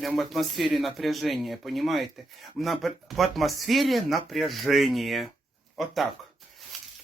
Прям в атмосфере напряжения, понимаете? В атмосфере напряжения. Вот так.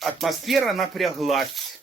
Атмосфера напряглась.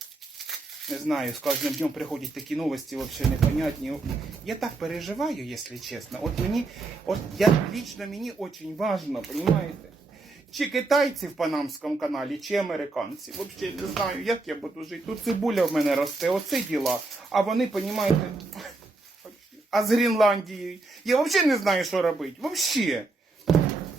Не знаю, с каждым днем приходят такие новости вообще непонятные. Я так переживаю, если честно. Вот мені, от я лично мені очень важно, понимаете? Чи китайці в Панамському каналі, чи американці. Взагалі не знаю, як я буду жити. Тут цибуля в мене росте, оце діла. А вони, понимаете, а з Гренландією. Я взагалі не знаю, що робити. Взагалі.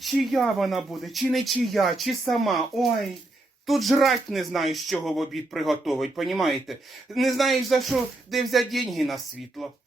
Чия вона буде, чи не чия, чи сама. Ой. Тут жрать не знаєш, чого в обід приготовить, понімаєте? Не знаєш за що, де взяти деньги на світло.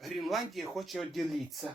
Гренландія хоче відділитися.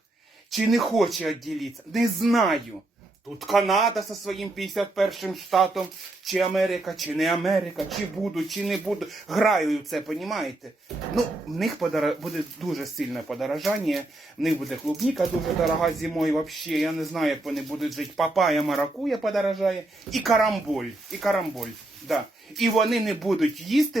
Чи не хоче відділитися? Не знаю. Тут Канада зі своїм 51 штатом, чи Америка, чи не Америка, чи будуть, чи не будуть. Граю це, понімаєте? Ну, в них буде дуже сильне подорожання, в них буде клубніка дуже дорога зимою вообще. Я не знаю, як вони будуть жити. Папая маракуя подорожає, і карамболь. І карамболь. Да. І вони не будуть їсти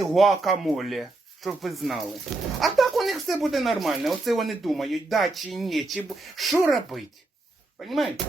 гуакамоле, щоб ви знали. А так у них все буде нормально. Оце вони думають, да чи ні, чи що робить? Понімаєте?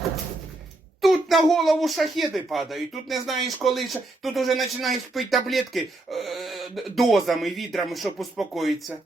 Тут на голову шахеди падають, тут не знаєш коли, тут уже починаєш пити таблетки е, дозами, відрами, щоб успокоїтися.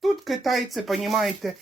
Тут китайці, понімаєте,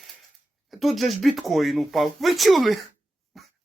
тут же ж біткоін упав. Ви чули?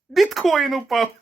Біткоін упав.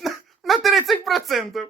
На, на 30%.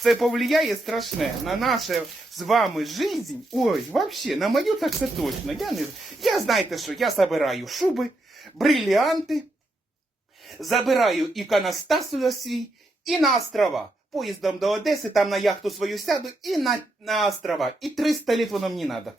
Це повлияє страшне на наше з вами жизнь. Ой, вообще, на мою так це точно. Я не я знаєте що, я забираю шуби, бриліанти, забираю іконостасу свій і на острова. Поїздом до Одеси, там на яхту свою сяду і на, на острова. І 300 літ воно мені надо.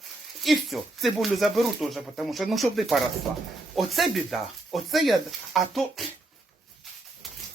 І все. Цибулю заберу теж, тому що, ну, щоб не поросла. Оце біда. Оце я. А то.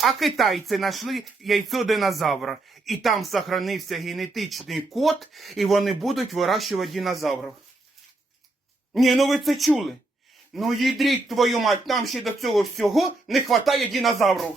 А китайці знайшли яйцо динозавра. І там сохранився генетичний код, і вони будуть вирощувати динозаврів. Ні, ну ви це чули. Ну їдріть твою мать, нам ще до цього всього не хватає динозаврів.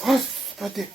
Господи.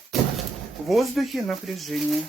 В воздухі напряження.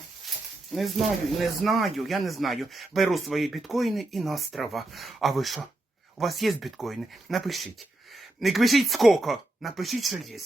Не знаю, не знаю, я не знаю. Беру свої біткоїни і на острова. А ви що? У вас є біткоїни? Напишіть. Не пишіть сколько, напишіть, що є.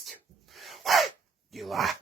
Діла.